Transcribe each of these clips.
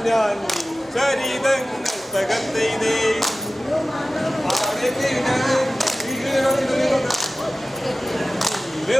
ഞാൻ ചരിതങ്ങൾ തകർത്തെയ്തേ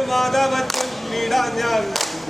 മാധവ ചൊല്ലിടാൻ ഞാൻ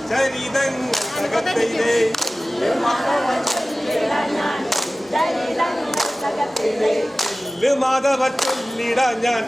ചരിതങ്ങൾ തകർത്തെയ്തേ മാധവ ചൊല്ലിടാൻ ഞാൻ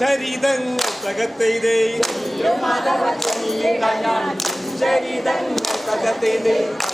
ചരിതങ്ങൾ തകർത്തെയ്തേ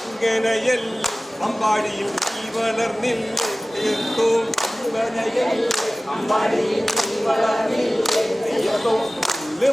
അങ്ങനയല്ല അമ്പാടിയിൽ നീ വളർന്നില്ലേ തീർത്തോ.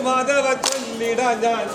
മാധവ ചൊല്ലിടാൻ ഞാൻ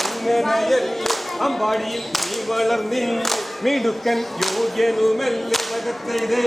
അങ്ങനയല്ല അമ്പാടിയിൽ നീ വളർന്നില്ലേ മിടുക്കൻ യോഗ്യനുമല്ലേ തകർത്തെയ്തേ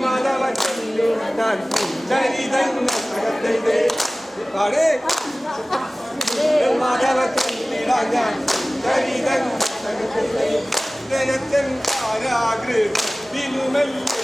മാധവ ചൊല്ലിടാൻ ഞാൻ തകർത്തെയ്തേ പാടേ മാധവ ചൊല്ലിടാൻ ഞാൻ ചരിതങ്ങൾ തകർത്തെയ്തേ ജയച്ചൻ കാരാഗ്രഹത്തിനുമല്ലേ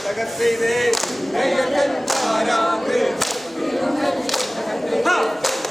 തകർത്തെയ്തേ ജയച്ചൻ കാരാഗ്രഹം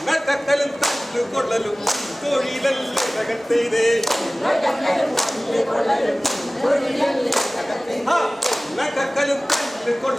നട്ടക്കലും തല്ലുകൊള്ളലും തൊഴിലല്ലേ തകർത്തെയ്തേ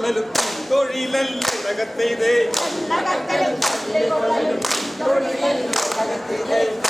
തല്ലുകൊള്ളലും തൊഴിലല്ലേ തകർത്തെയ്തേ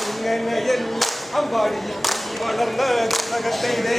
ഇങ്ങനെയല്ല അമ്പാടിയിൽ നീ വളർന്നത് തകർത്തെയ്തേ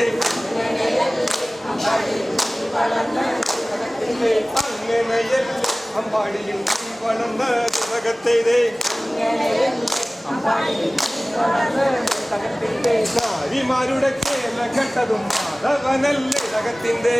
അങ്ങനെയല്ല അമ്പാടിയിൽ നീ വളർന്നത് തകർത്തെയ്തേ നാരിമാരുടെ ചേല കെട്ടതും മാധവനല്ലേ തകത്തിന്റെ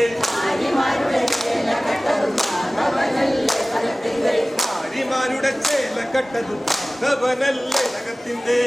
കെട്ടതും മാധവനല്ലേ തകത്തിന്റെ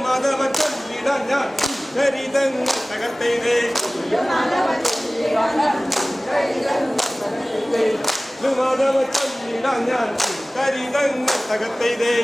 മാധവ ചൊല്ലിടാൻ ഞാൻ ചരിതങ്ങൾ തകർത്തേതേ മാധവ ചൊല്ലിടാൻ ഞാൻ ചരിതങ്ങൾ തകർത്തേതേ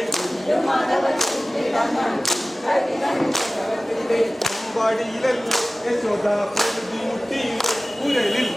അമ്പാടിയിലല്ലേ യശോദ പ്രകൃതി മുട്ടിയിലെ ഉരലിൽ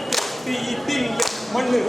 തീയിട്ടില്ല മണ്ണ്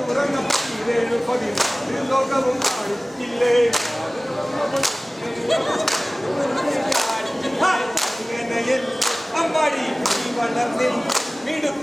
തുറന്ന ലോകവും കാണിച്ചില്ലേ?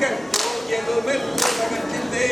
യോഗ്യതുമില്ലകത്തിന്റെ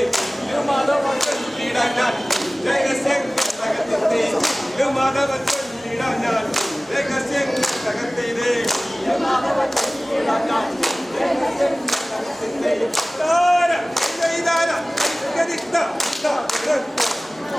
ഇരുമതവൻ ചൊല്ലിടാൻ ഞാൻ രഹസ്യകത്തിന്റെ ഇരുമതവൻ ചൊല്ലിടാൻ ഞാൻ രഹസ്യകത്തിന്റെ ഇരുമതവൻ ചൊല്ലിടാൻ ഞാൻ